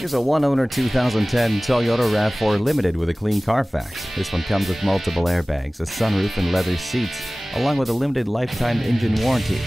Here's a one owner 2010 Toyota RAV4 Limited with a clean Carfax. This one comes with multiple airbags, a sunroof, and leather seats, along with a limited lifetime engine warranty.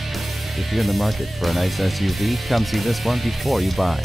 If you're in the market for a nice SUV, come see this one before you buy.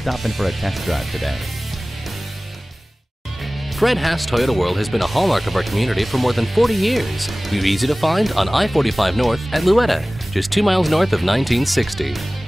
Stop in for a test drive today. Fred Haas Toyota World has been a hallmark of our community for more than 40 years. We're easy to find on I 45 North at Louetta, just two miles north of 1960.